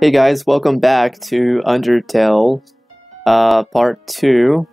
Hey guys, welcome back to Undertale, uh, part 2.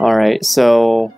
Alright, so...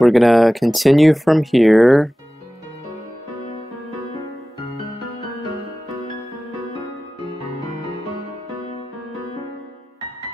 We're gonna continue from here.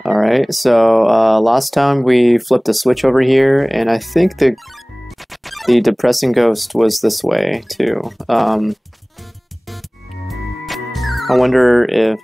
Alright, so uh, last time we flipped a switch over here, and I think the the depressing ghost was this way too. Um, I wonder if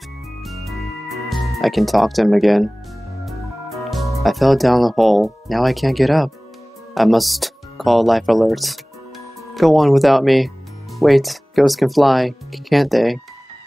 I can talk to him again. I fell down the hole. Now I can't get up. I must call life alert. Go on without me. Wait, ghosts can fly, can't they?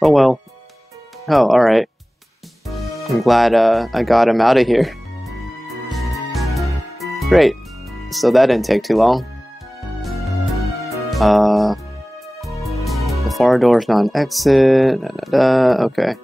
Oh well. Oh, alright. I'm glad uh, I got him out of here. Great. So that didn't take too long. Uh, the far door is not an exit. Da, da, da. Okay.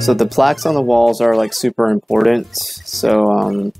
So the plaques on the walls are like super important. So um,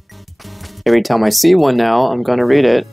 every time I see one now, I'm gonna read it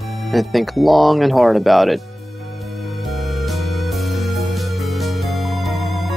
and think long and hard about it.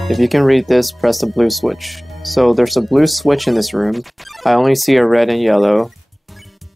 If you can read this, press the blue switch. So there's a blue switch in this room. I only see a red and yellow,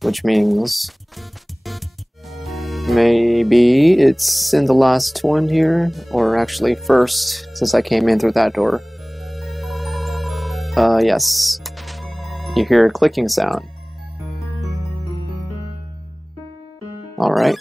which means maybe it's in the last one here, or actually first, since I came in through that door. Uh, yes. You hear a clicking sound. Alright.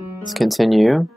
Let's continue.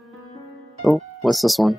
Oh, what's this one?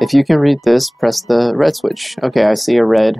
If you can read this, press the red switch. Okay, I see a red.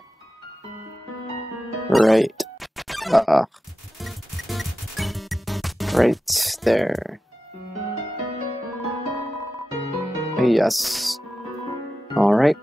Right. Uh, right there. Yes. Alright.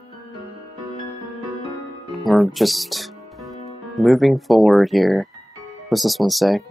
We're just moving forward here. What's this one say?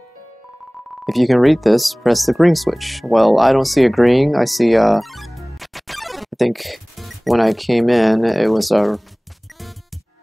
If you can read this, press the green switch. Well, I don't see a green. I see. Uh, I think when I came in, it was a...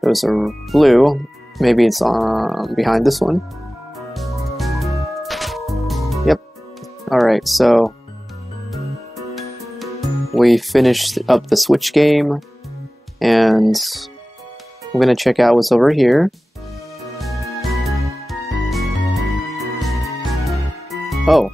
It was a blue. Maybe it's uh, behind this one. Yep. Alright, so... We finished up the Switch game. And... we're gonna check out what's over here. Oh.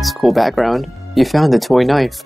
It's a cool background. You found the toy knife.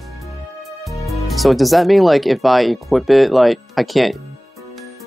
So does that mean like if I equip it, like I can't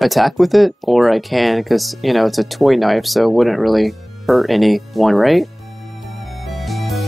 attack with it? Or I can because, you know, it's a toy knife so it wouldn't really hurt anyone, right?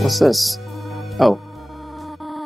What's this? Oh.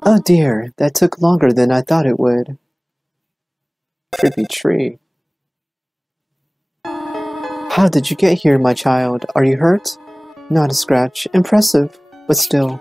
Oh dear, that took longer than I thought it would. Creepy tree. How did you get here, my child? Are you hurt? Not a scratch. Impressive, but still.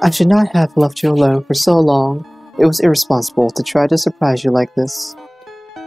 I should not have left you alone for so long. It was irresponsible to try to surprise you like this.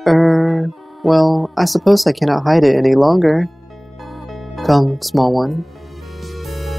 Er, well, I suppose I cannot hide it any longer. Come, small one.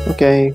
Okay.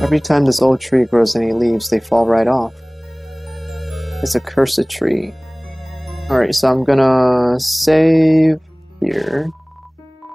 Every time this old tree grows any leaves, they fall right off. It's a cursed tree. Alright, so I'm gonna save here.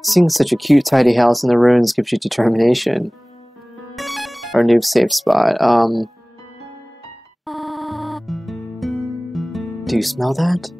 Seeing such a cute tidy house in the ruins gives you determination. Our new safe spot. Um, do you smell that?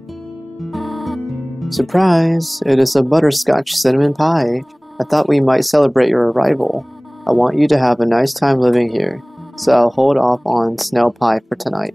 Surprise! It is a butterscotch cinnamon pie. I thought we might celebrate your arrival. I want you to have a nice time living here, so I'll hold off on snail pie for tonight.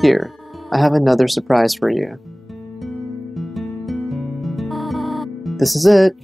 Here, I have another surprise for you. This is it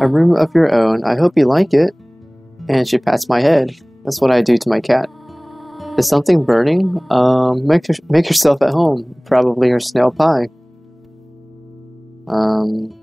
a room of your own. I hope you like it. And she pats my head. That's what I do to my cat. Is something burning? Um, make, make yourself at home. Probably your snail pie. Um,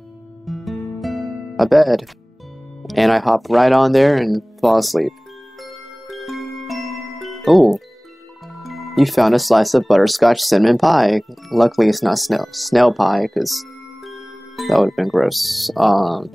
a bed. And I hop right on there and fall asleep. Oh, you found a slice of butterscotch cinnamon pie. Luckily, it's not snail snail pie because that would have been gross. Um,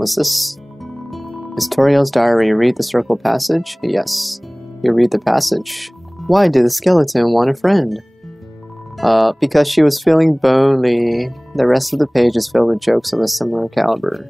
What's this? Is Toriel's diary read the circle passage? Yes. You read the passage. Why did the skeleton want a friend? Uh, because she was feeling bony, the rest of the page is filled with jokes of a similar caliber.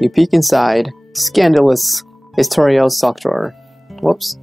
You peek inside. Scandalous! It's Toriel's sock drawer. Whoops.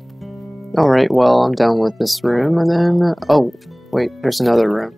Alright, well, I'm done with this room, and then... oh, wait, there's another room.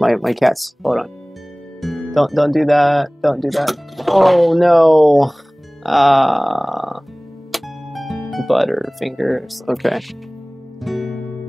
My, my cats. Hold on. Don't, don't do that. Don't do that. Oh, no! Ah... butter fingers. Okay.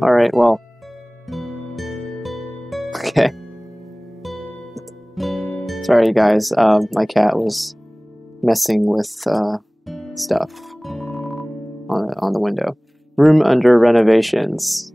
Alright, well. Okay. Sorry, guys. Um, my cat was messing with uh, stuff on, on the window. Room under renovations.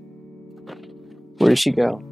Where did she go?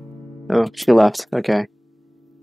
Oh, she left. Okay.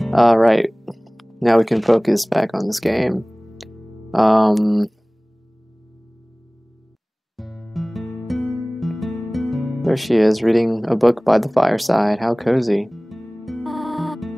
Alright. Now we can focus back on this game. Um, there she is, reading a book by the fireside. How cozy.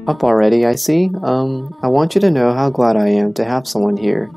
Up already, I see. Um, I want you to know how glad I am to have someone here.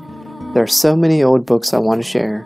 There are so many old books I want to share.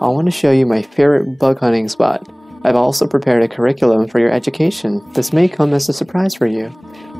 I want to show you my favorite bug hunting spot. I've also prepared a curriculum for your education. This may come as a surprise for you,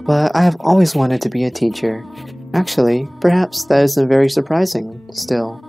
but I have always wanted to be a teacher. Actually, perhaps that isn't very surprising. Still,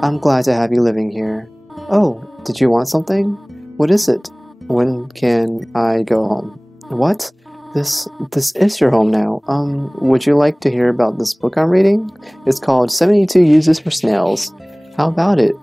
I'm glad to have you living here. Oh, did you want something? What is it? When can I go home? What? This this is your home now. Um, would you like to hear about this book I'm reading? It's called 72 Uses for Snails. How about it?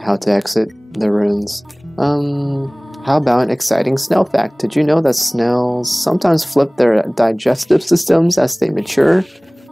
How to exit the ruins. Um, how about an exciting snail fact? Did you know that snails sometimes flip their digestive systems as they mature?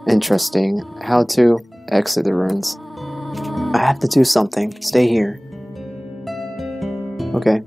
Interesting. How to exit the ruins. I have to do something. Stay here. Okay.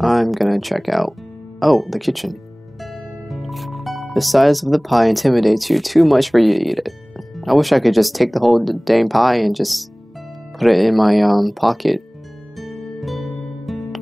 I'm gonna check out. Oh, the kitchen. The size of the pie intimidates you too much for you to eat it. I wish I could just take the whole dang pie and just put it in my um, pocket.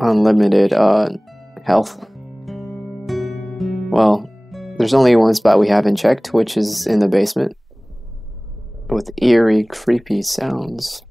Unlimited uh, health. Well, there's only one spot we haven't checked, which is in the basement. With eerie, creepy sounds.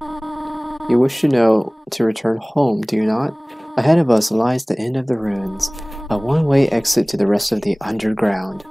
You wish to know to return home, do you not? Ahead of us lies the end of the ruins, a one-way exit to the rest of the underground.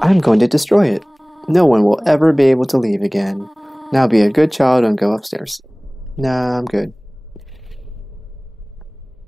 I'm going to destroy it. No one will ever be able to leave again. Now be a good child and go upstairs. Nah, I'm good.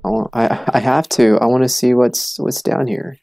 I, want, I, I have to. I want to see what's what's down here.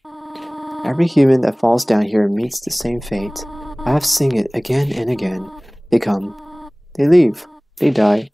Every human that falls down here meets the same fate. I have seen it again and again. They come. They leave. They die.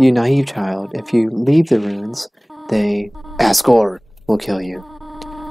You naive child, if you leave the ruins, they, Asgore, will kill you.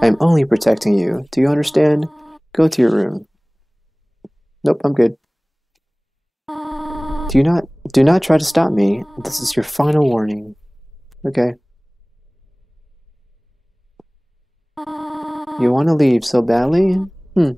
I am only protecting you. Do you understand? Go to your room. Nope, I'm good. Do you not do not try to stop me. This is your final warning. Okay. You want to leave so badly? Hmm.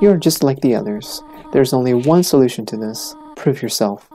You're just like the others. There's only one solution to this. Prove yourself.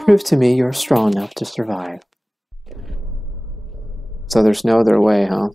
Prove to me you're strong enough to survive. So there's no other way, huh?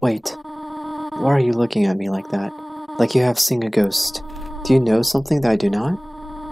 Wait. Why are you looking at me like that? Like you have seen a ghost. Do you know something that I do not?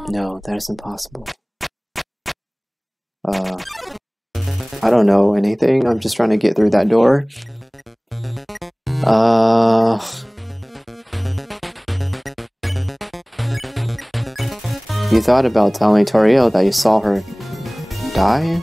No, that is impossible. Uh, I don't know anything. I'm just trying to get through that door. Uh... You thought about telling Toriel that you saw her die?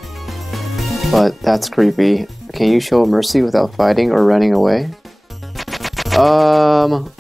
But that's creepy. Can you show mercy without fighting or running away? Um...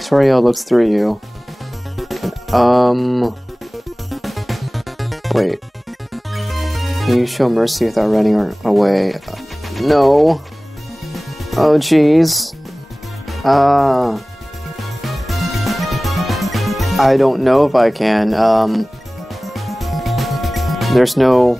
Toriel looks through you. Um... Wait. Can you show mercy without running away? Uh, no. Oh, jeez. Ah. Uh, I don't know if I can. Um, there's no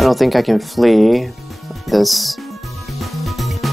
I don't think I can flee this.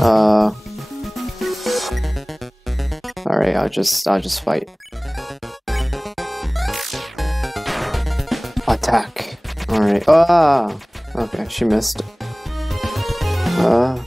Uh. All right, I'll just I'll just fight. Attack. All right. Ah. Okay, she missed. Uh.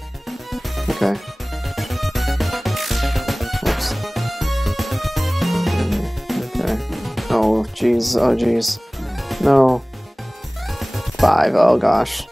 Okay. Oops. Okay. Oh, jeez. Oh, jeez. No. Five. Oh gosh.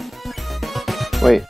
Wait.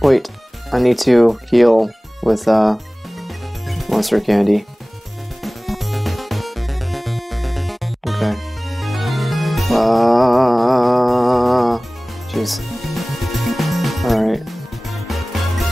Wait. I need to heal with uh, monster candy. Okay. Uh, jeez. All right.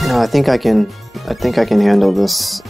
No, I think I can. I think I can handle this.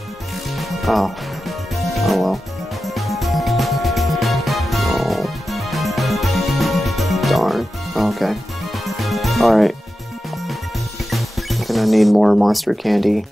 Monster candy.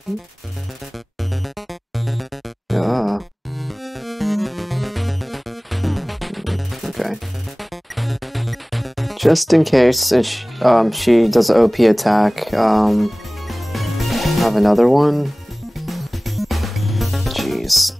Ah. Okay. Just in case she, um, she does an OP attack, um, have another one. Jeez.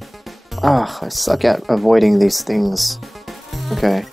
Ah, I suck at avoiding these things. Okay.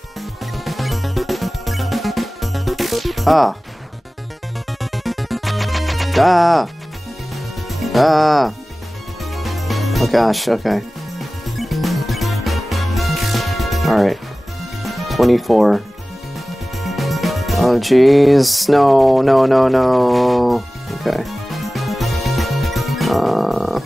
Ah. Ah. Ah. Oh gosh, okay. Alright. 24. Oh jeez. No, no, no, no. Okay. Uh.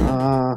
Ah.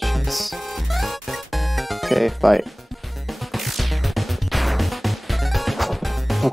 Jeez. Okay, fight.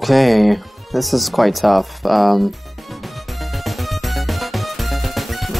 Okay, this is quite tough. Um,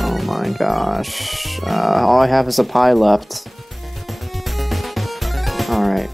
oh my gosh. Uh, all I have is a pie left. Alright.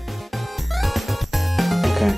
Okay.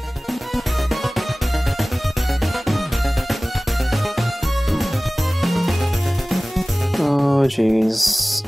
Oh jeez.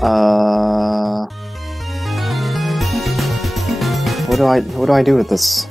Uh what do I what do I do with this?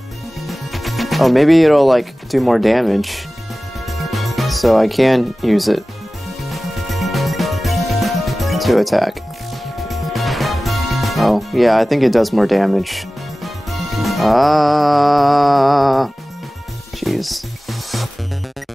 Oh, maybe it'll like do more damage. So I can use it to attack. Oh, yeah, I think it does more damage. Ah, jeez.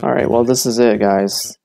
All right, well this is it, guys.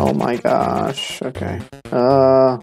Oh my gosh. Okay. Uh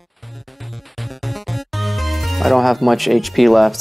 I don't have much HP left.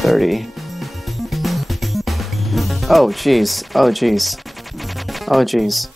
30. Oh, jeez. Oh, jeez. Oh, jeez.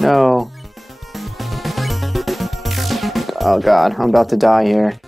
No. Oh, God. I'm about to die here.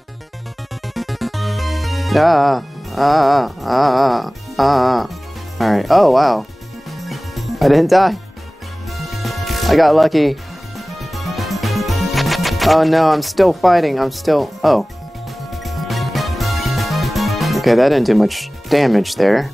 Ah. Ah. Ah. Ah. Alright. Oh, wow. I didn't die. I got lucky. Oh no, I'm still fighting. I'm still... Oh. Okay, that didn't do much damage there.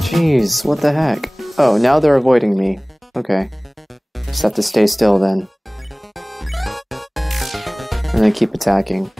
Jeez, what the heck? Oh, now they're avoiding me. Okay. Just have to stay still then. And then keep attacking.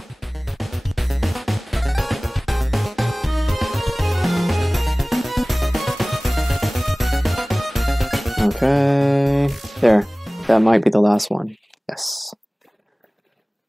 Okay. There. That might be the last one. Yes.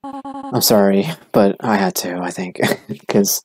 I'm sorry, but I had to, I think, because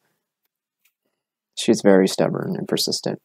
she's very stubborn and persistent.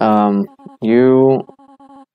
Um, you,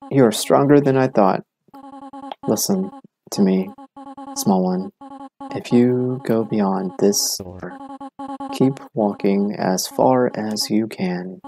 you are stronger than I thought. Listen to me, small one. If you go beyond this door, keep walking as far as you can.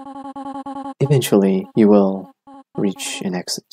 Eventually, you will reach an exit.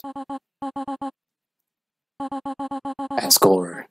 Asgore.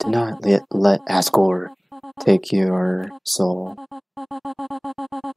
Do not let, Asgore take your soul.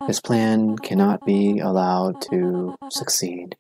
His plan cannot be allowed to succeed.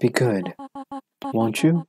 Be good, won't you?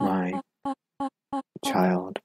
My child.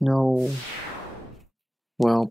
No. Well,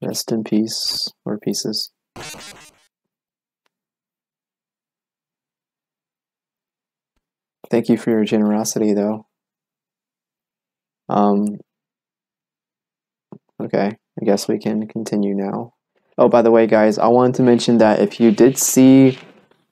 rest in peace, or pieces. Thank you for your generosity, though. Um, okay, I guess we can continue now. Oh, by the way, guys, I wanted to mention that if you did see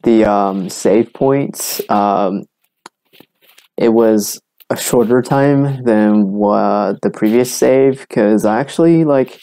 the um, save points, um, it was a shorter time than what the previous save because I actually like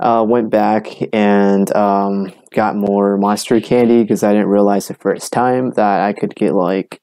uh, went back and um, got more monster candy because I didn't realize the first time that I could get like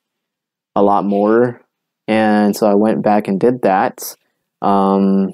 a lot more. And so I went back and did that. Um,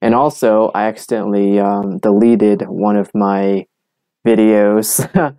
and also, I accidentally um, deleted one of my videos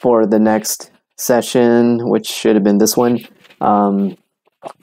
for the next session, which should have been this one. Um,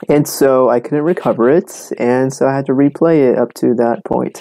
and so I couldn't recover it, and so I had to replay it up to that point.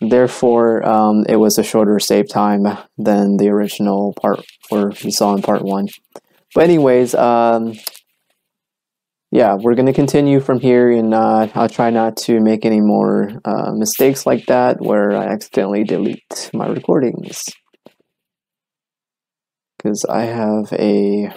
Therefore, um, it was a shorter save time than the original part where you saw in part one. But anyways, um, yeah, we're going to continue from here, and uh, I'll try not to make any more uh, mistakes like that where I accidentally delete my recordings. Because I have a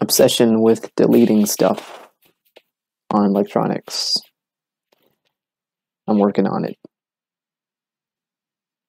obsession with deleting stuff on electronics. I'm working on it.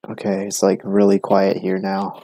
Okay, it's like really quiet here now.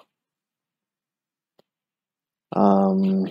Um,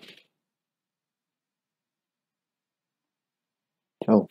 oh,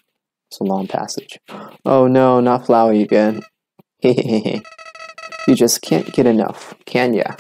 it's a long passage. Oh no, not Flowey again. you just can't get enough, can ya?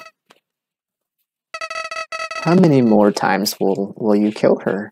How many more times will, will you kill her?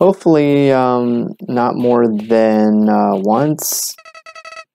Hopefully, um, not more than uh, once.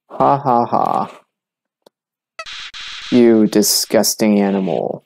Ha ha ha. You disgusting animal.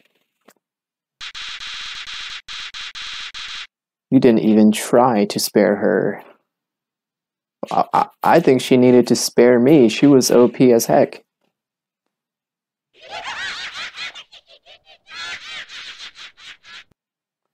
You didn't even try to spare her. I, think she needed to spare me. She was OP as heck.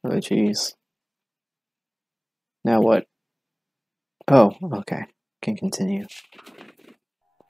Oh, jeez. Now what? Oh, okay. Can continue.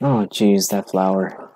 Oh, jeez, that flower.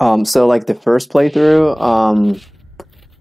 Um, so like the first playthrough, um,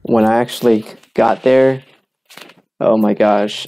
when I actually got there, oh my gosh,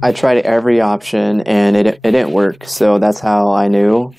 I tried every option and it, it didn't work. So that's how I knew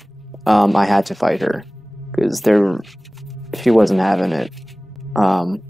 um, I had to fight her because there she wasn't having it. Um,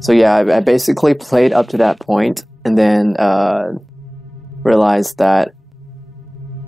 so yeah, I, I, basically played up to that point and then uh, realized that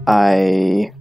I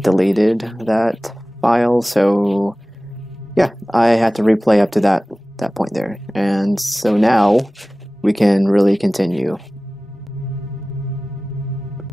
deleted that file. So yeah, I had to replay up to that that point there, and so now we can really continue.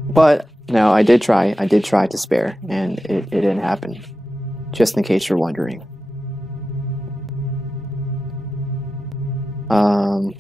But no, I did try. I did try to spare, and it, it didn't happen. Just in case you're wondering. Um.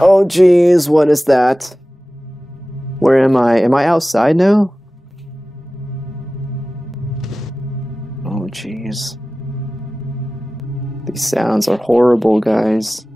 Oh, geez, what is that? Where am I? Am I outside now? Jeez. These sounds are horrible, guys.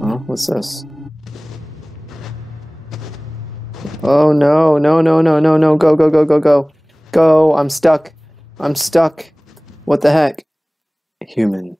Oh, what's this? Oh no, no, no, no, no, no, go, go, go, go, go. Go, I'm stuck. I'm stuck. What the heck? Human.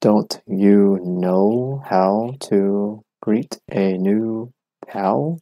Don't you know how to greet a new pal?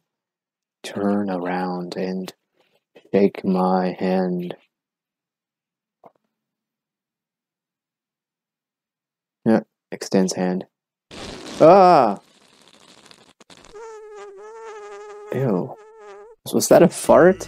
Turn around and shake my hand. Yeah, extends hand. Ah! Ew. Was that a fart?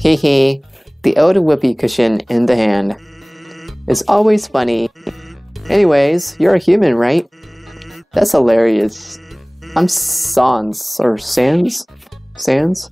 Hee The old whoopee cushion in the hand. It's always funny. Anyways, you're a human, right? That's hilarious. I'm Sans, or Sans? Sans?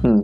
Hmm.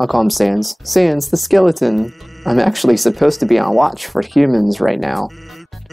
I'll call him Sans. Sans, the skeleton. I'm actually supposed to be on watch for humans right now.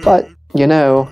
But, you know,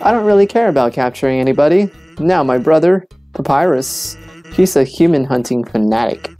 I don't really care about capturing anybody. Now my brother, Papyrus, he's a human hunting fanatic.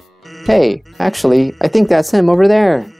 Hey, actually, I think that's him over there.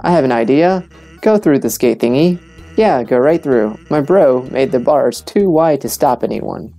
I have an idea. Go through this gate thingy. Yeah, go right through. My bro made the bars too wide to stop anyone.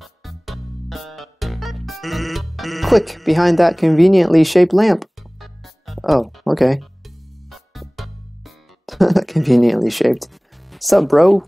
Quick, behind that conveniently shaped lamp. Oh, okay. conveniently shaped. Sup, bro?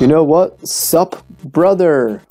You know what? Sup, brother?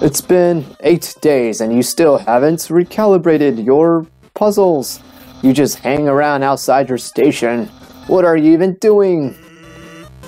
It's been eight days and you still haven't recalibrated your puzzles. You just hang around outside your station. What are you even doing?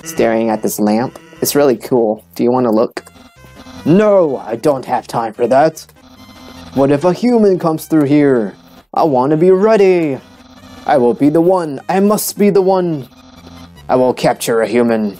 Staring at this lamp. It's really cool. Do you want to look? No, I don't have time for that. What if a human comes through here? I want to be ready. I will be the one. I must be the one. I will capture a human.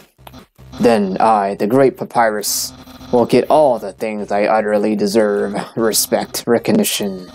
Then I, the great Papyrus, will get all the things I utterly deserve respect, recognition.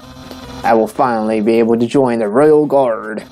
I will finally be able to join the Royal Guard.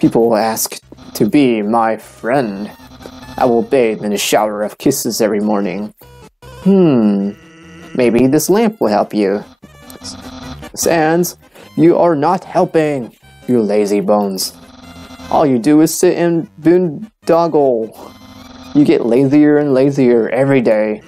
People will ask to be my friend. I will bathe in a shower of kisses every morning. Hmm, maybe this lamp will help you. Sans, you are not helping, you lazy bones. All you do is sit and boondoggle. You get lazier and lazier every day.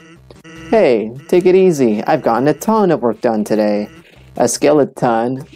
Hey, take it easy. I've gotten a ton of work done today. A skeleton.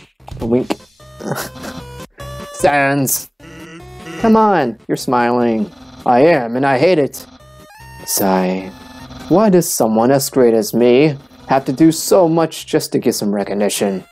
Wink. Sans. Come on, you're smiling. I am, and I hate it. Sigh. Why does someone as great as me have to do so much just to get some recognition?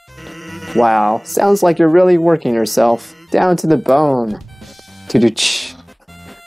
Wow, sounds like you're really working yourself down to the bone.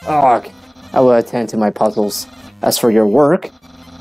Ugh, I will attend to my puzzles. As for your work,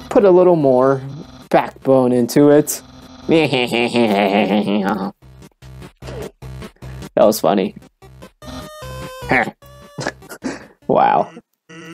put a little more backbone into it. that was funny. wow.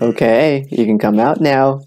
Okay, you can come out now.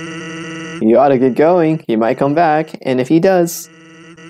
You ought to get going. He might come back, and if he does,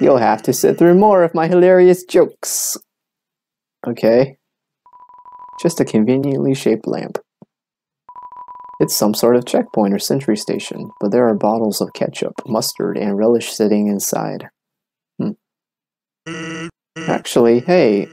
you'll have to sit through more of my hilarious jokes. Okay. Just a conveniently shaped lamp. It's some sort of checkpoint or sentry station, but there are bottles of ketchup, mustard, and relish sitting inside. Hmm. Actually, hey,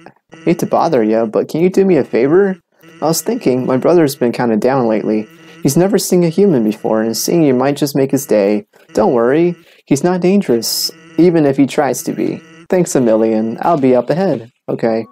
hate to bother you, but can you do me a favor? I was thinking, my brother's been kinda down lately. He's never seen a human before, and seeing you might just make his day. Don't worry, he's not dangerous, even if he tries to be. Thanks a million, I'll be up ahead. Okay.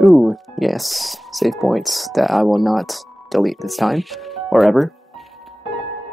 Ooh, yes, save points that I will not delete this time, or ever.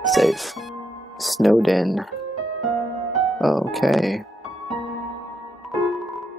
Save. Snowdin. Okay.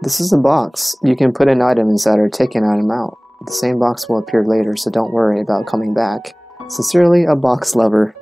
This is a box. You can put in items inside or take an item out. The same box will appear later, so don't worry about coming back. Sincerely, a box lover.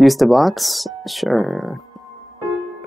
Use the box? Sure.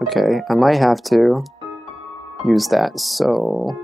Okay, I might have to use that, so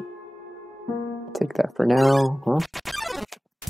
take that for now, huh?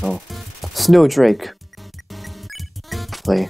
Oh. Snowdrake. Play.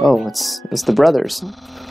Oh, it's it's the brothers.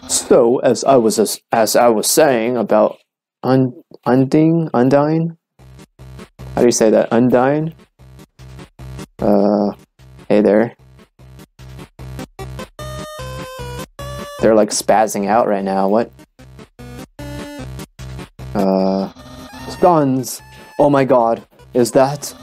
So, as I was as, as I was saying about un, unding, undying. How do you say that? Undying. There. They're like spazzing out right now. What? Uh, stuns. Oh my god. Is that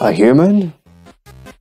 a human?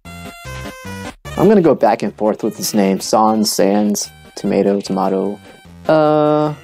I'm gonna go back and forth with his name. Sans, Sans, Tomato, Tomato. Uh,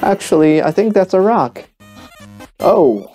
actually, I think that's a rock. Oh.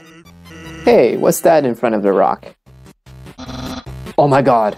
Hey, what's that in front of the rock? Oh my god.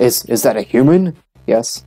Is is that a human? Yes.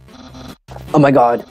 Oh my god.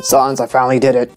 Sans, I finally did it.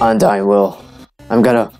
Undying will. I'm gonna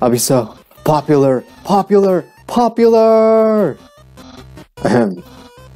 I'll be so popular, popular, popular! Ahem.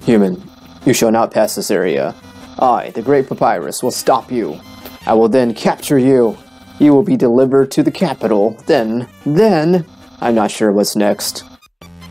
Human, you shall not pass this area. I, the Great Papyrus, will stop you. I will then capture you. You will be delivered to the capital. Then, then, I'm not sure what's next.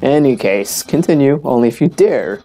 Any case, continue, only if you dare.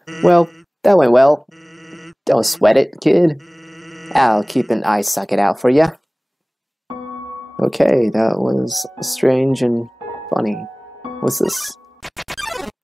well, that went well. Don't sweat it, kid. I'll keep an eye socket out for ya. Okay, that was strange and funny. What's this?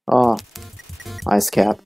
Oh, ice cap.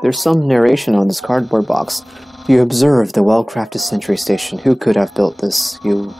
There's some narration on this cardboard box. You observe the well-crafted sentry station. Who could have built this? You...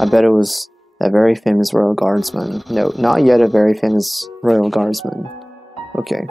I bet it was a very famous royal guardsman. No, not yet a very famous royal guardsman. Okay.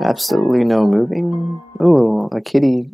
Absolutely no moving. Ooh, a kitty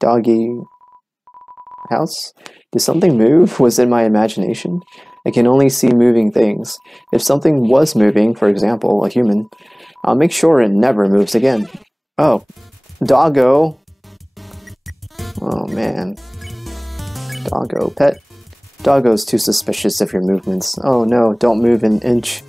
doggy house. Did something move? Was it my imagination? I can only see moving things. If something was moving, for example, a human, I'll make sure it never moves again. Oh, doggo. Oh man. Doggo, pet. Doggo's too suspicious of your movements. Oh no, don't move an inch.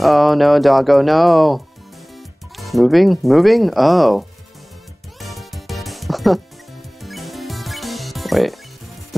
Oh no, doggo, no! Moving? Moving? Oh. Wait.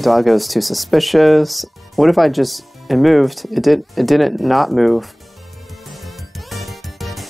Doggo's too suspicious. What if I just it moved? It did it didn't not move.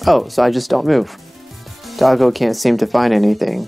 Oh, so I just don't move. Doggo can't seem to find anything.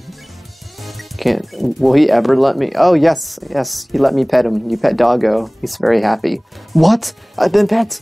Can't will he ever let me Oh yes, yes, he let me pet him. You pet Doggo. He's very happy. What? I've been pet!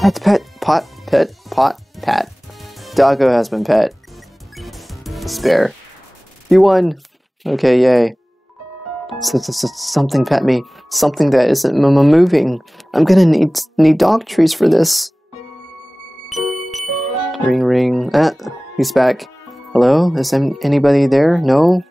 Pet pet pot pet pot pat. Doggo has been pet. Spare. You won! Okay, yay. So, so, so, something pet me. Something that isn't moving. I'm gonna need need dog trees for this. Ring ring. Ah, he's back. Hello? Is anybody there? No?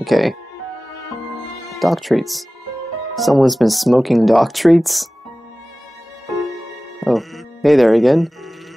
Okay. Dog treats. Someone's been smoking dog treats? Oh, hey there again.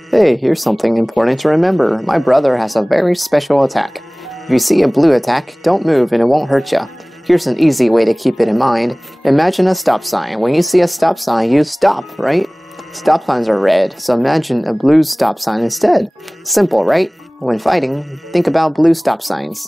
Hey, here's something important to remember. My brother has a very special attack. If you see a blue attack, don't move and it won't hurt ya. Here's an easy way to keep it in mind. Imagine a stop sign. When you see a stop sign, you stop, right? Stop signs are red, so imagine a blue stop sign instead. Simple, right? When fighting, think about blue stop signs.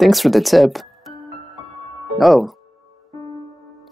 Thanks for the tip. Oh.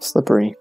Slippery.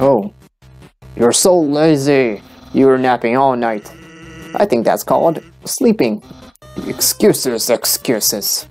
Oh. You're so lazy. You were napping all night. I think that's called sleeping. Excuses, excuses.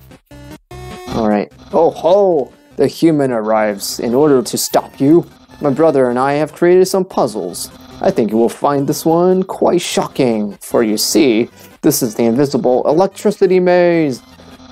Alright. Oh ho! The human arrives. In order to stop you, my brother and I have created some puzzles. I think you will find this one quite shocking, for you see, this is the invisible electricity maze.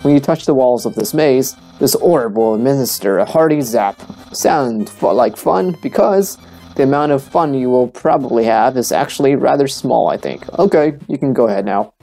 When you touch the walls of this maze, this orb will administer a hearty zap. Sound like fun because the amount of fun you will probably have is actually rather small, I think. Okay, you can go ahead now.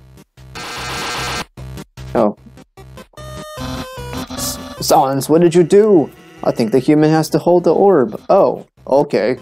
Oh. S- Sans, what did you do? I think the human has to hold the orb. Oh, okay.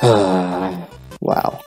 wow.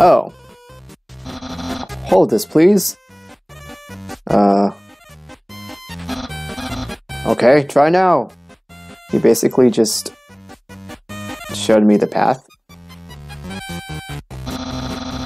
Oh. Hold this, please. Uh. Okay, try now. He basically just showed me the path.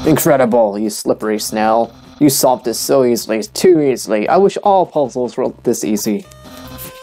Incredible, you slippery snail. You solved this so easily, too easily. I wish all puzzles were this easy.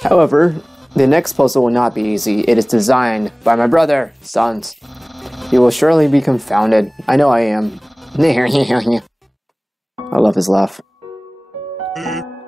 However, the next puzzle will not be easy. It is designed by my brother, Sans. You will surely be confounded. I know I am. I love his laugh.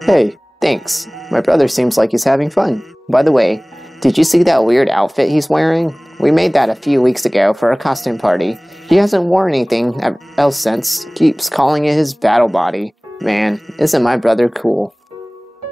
Hey, thanks. My brother seems like he's having fun. By the way, did you see that weird outfit he's wearing? We made that a few weeks ago for a costume party. He hasn't worn anything else since. Keeps calling it his battle body. Man, isn't my brother cool?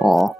Aw.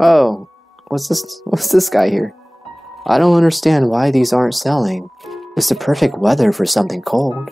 Oh, what's this? What's this guy here? I don't understand why these aren't selling. It's the perfect weather for something cold.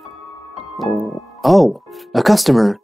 Oh, a customer.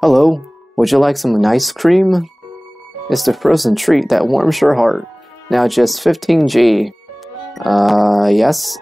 Hello, would you like some ice cream? It's the frozen treat that warms your heart. Now just 15G. Uh, yes.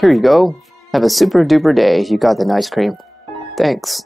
Here you go. Have a super duper day. You got the ice cream. Thanks.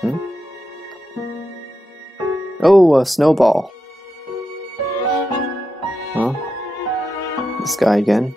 Hmm? Oh, a snowball. This guy again.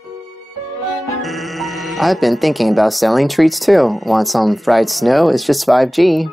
I've been thinking about selling treats too. Want some fried snow? It's just 5G.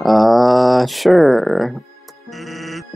Uh, sure.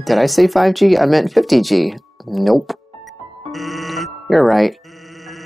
Did I say 5G? I meant 50G. Nope. You're right.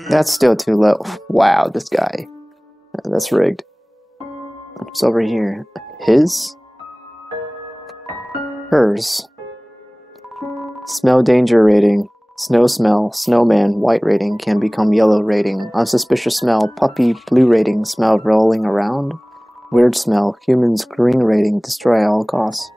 That's still too low. Wow, this guy. That's rigged. What's over here? His? Hers. Smell danger rating. Snow smell, snowman, white rating can become yellow rating. Unsuspicious smell, puppy, blue rating, smell rolling around. Weird smell, humans, green rating, destroy at all costs.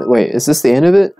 Wait, is this the end of it?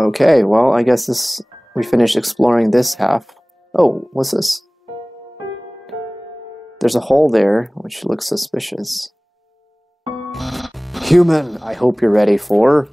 Okay, well, I guess this we finished exploring this half. Oh, what's this? There's a hole there, which looks suspicious. Human, I hope you're ready for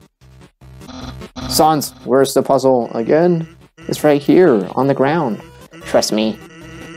Sans, where's the puzzle again? It's right here, on the ground. Trust me,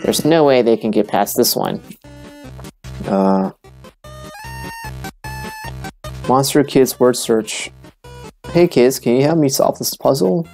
there's no way they can get past this one. Uh. Monster Kids word search. Hey kids, can you help me solve this puzzle?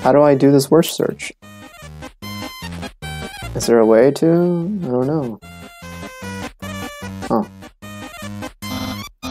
How do I do this word search? Is there a way to? I don't know. Huh.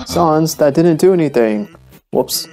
Sans, that didn't do anything. Whoops.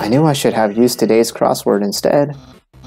I knew I should have used today's crossword instead.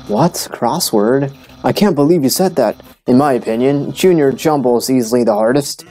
What? Crossword? I can't believe you said that. In my opinion, Junior Jumble is easily the hardest.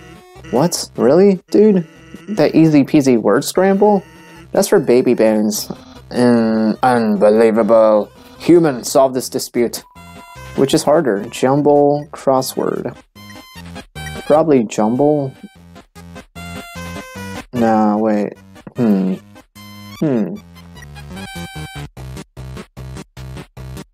What? Really, dude? That easy peasy word scramble? That's for baby bones. Mm, unbelievable. Human, solve this dispute. Which is harder, jumble, crossword? Probably jumble. Nah, wait. Hmm. Hmm.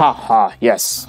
Ha ha, yes.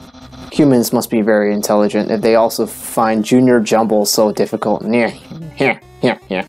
Humans must be very intelligent if they also find Junior Jumble so difficult. Yeah, yeah, yeah, yeah.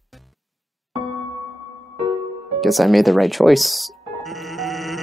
Guess I made the right choice.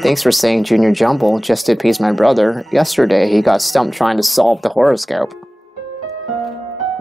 Thanks for saying Junior Jumble just to appease my brother. Yesterday, he got stumped trying to solve the horoscope.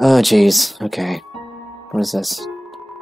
Oh, jeez. Okay. What is this?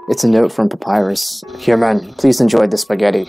It's a note from Papyrus. Here, man, please enjoy the spaghetti.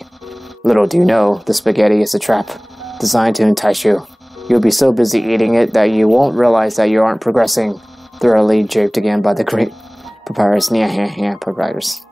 Little do you know, the spaghetti is a trap, designed to entice you. You'll be so busy eating it that you won't realize that you aren't progressing. Thoroughly japed again by the great Papyrus. Yeah, Papyrus.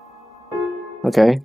Okay.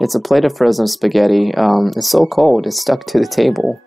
It's a plate of frozen spaghetti. Um, it's so cold, it's stuck to the table.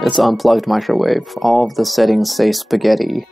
It's unplugged microwave. All of the settings say spaghetti.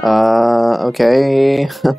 Uh, okay.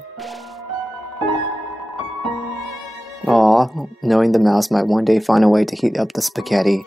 Aw, knowing the mouse might one day find a way to heat up the spaghetti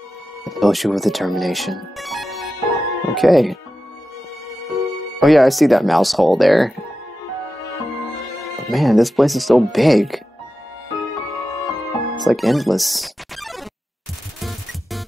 fills you with determination. Okay. Oh yeah, I see that mouse hole there. But man, this place is so big. It's like endless.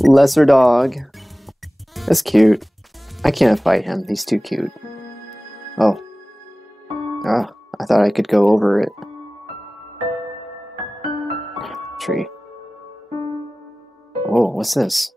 Lesser dog. That's cute. I can't fight him. He's too cute. Oh. Ah, I thought I could go over it. Tree. Whoa, what's this?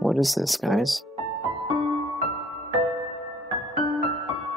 What is this, guys?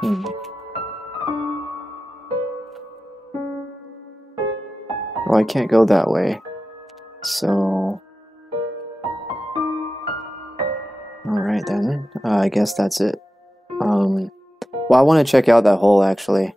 Hmm. Well, I can't go that way. So. Alright then. Uh, I guess that's it. Um. Well, I want to check out that hole actually.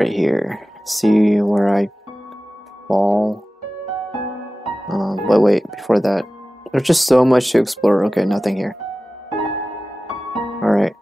Right here. See where I fall. Um, but wait, before that, there's just so much to explore. Okay, nothing here. Alright.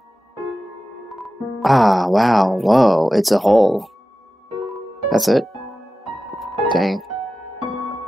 Ah, wow, whoa, it's a hole. That's it? Dang.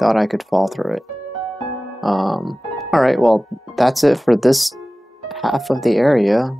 Thought I could fall through it. Um, alright, well, that's it for this half of the area.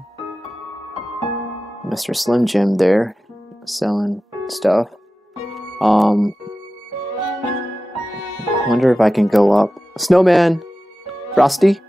Mr. Slim Jim there, selling stuff. Um, wonder if I can go up. Snowman! Frosty?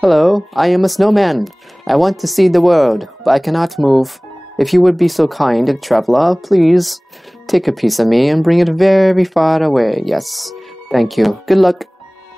Hello, I am a snowman. I want to see the world, but I cannot move. If you would be so kind, traveler, please take a piece of me and bring it very far away. Yes, thank you. Good luck.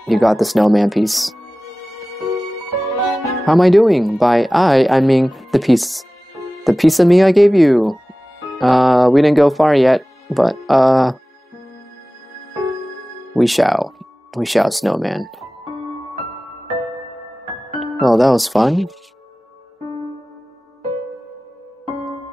You got the snowman piece. How am I doing? By I, I mean the piece. The piece of me I gave you. Uh, we didn't go far yet, but, uh, we shall. We shall, snowman. Well, that was fun.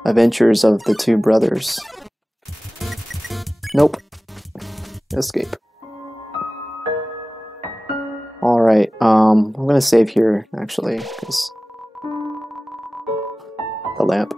Adventures of the Two Brothers. Nope. Escape. Alright, um, I'm gonna save here, actually, because... The lamp.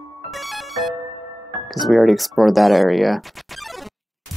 Because we already explored that area.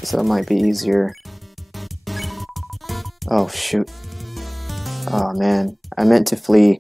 So it might be easier. Oh, shoot. Oh, man. I meant to flee.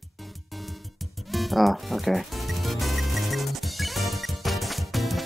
Oh, okay.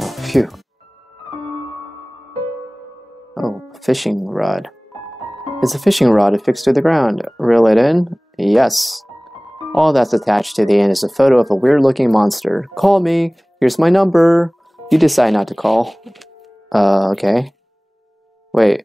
Oh, phew. Oh, fishing rod. It's a fishing rod affixed to the ground. Reel it in? Yes. All that's attached to the end is a photo of a weird looking monster. Call me. Here's my number. You decide not to call. Uh, okay. Wait.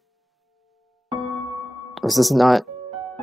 Was this not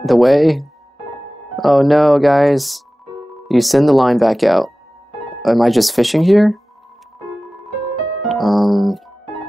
the way? Oh no, guys. You send the line back out. Am I just fishing here? Um,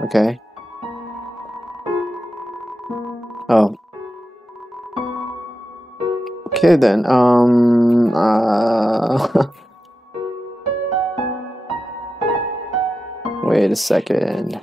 okay. Oh. Okay then, um, uh... Wait a second.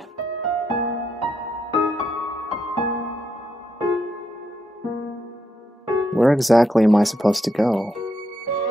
Where exactly am I supposed to go?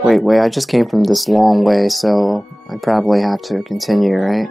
Wait, wait, I just came from this long way, so I probably have to continue, right?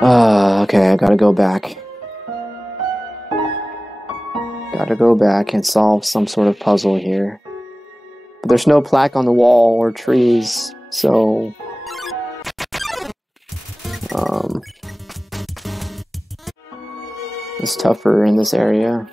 Uh, okay, I gotta go back. Gotta go back and solve some sort of puzzle here. But there's no plaque on the wall or trees, so... It's tougher in this area.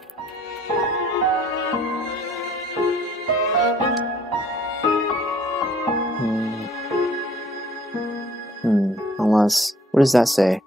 Hmm, unless what does that say?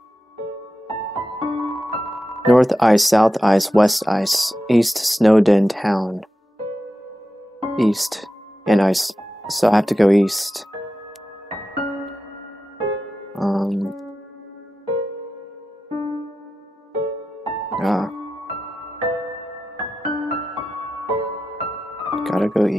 North ice, south ice, west ice, east Snowdin town. East and ice. So I have to go east.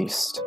Gotta.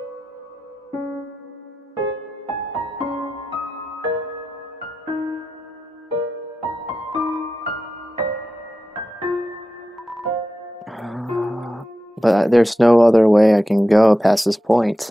But there's no other way I can go past this point.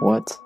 What?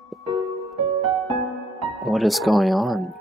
What is going on?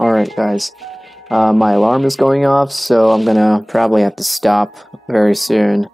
Alright, guys. Uh, my alarm is going off, so I'm gonna probably have to stop very soon.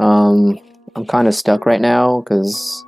Um, I'm kind of stuck right now because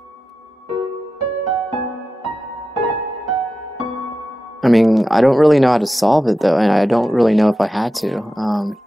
I mean, I don't really know how to solve it though, and I don't really know if I had to. Um,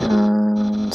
and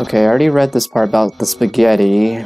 okay, I already read this part about the spaghetti.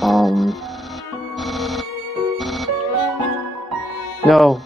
Um, no,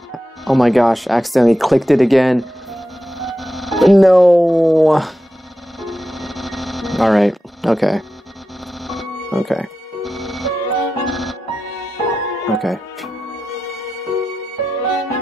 oh my gosh, accidentally clicked it again. No. All right. Okay. Okay. Okay.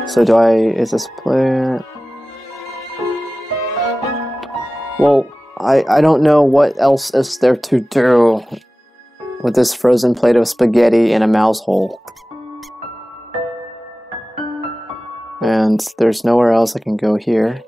So do I, is this play? Well, I, I don't know what else is there to do with this frozen plate of spaghetti in a mouse hole. And there's nowhere else I can go here.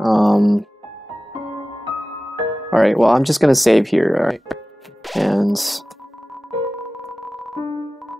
Um, Alright, well I'm just gonna save here, alright. And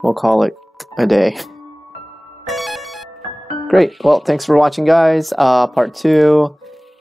we'll call it a day. Great. Well, thanks for watching, guys. Uh, part two.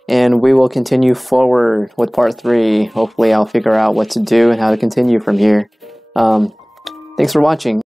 And we will continue forward with part three. Hopefully, I'll figure out what to do and how to continue from here. Um, thanks for watching.